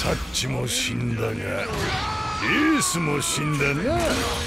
サッチも死んだがエースも死んだな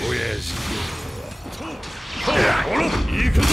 親父いくぞ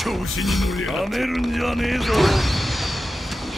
調子に乗りやめるんじゃねえぞ。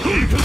行くぞ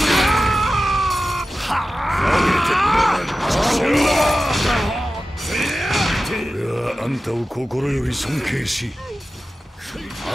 俺はあんたを心より尊敬し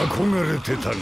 憧れてたが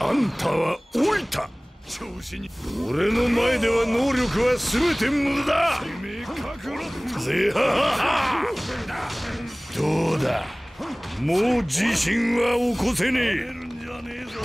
あんたは老いた。俺の前では能力は全て無駄だ。ぜはどうだ？もう自信は起こせねえ。こ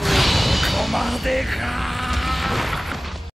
こまでか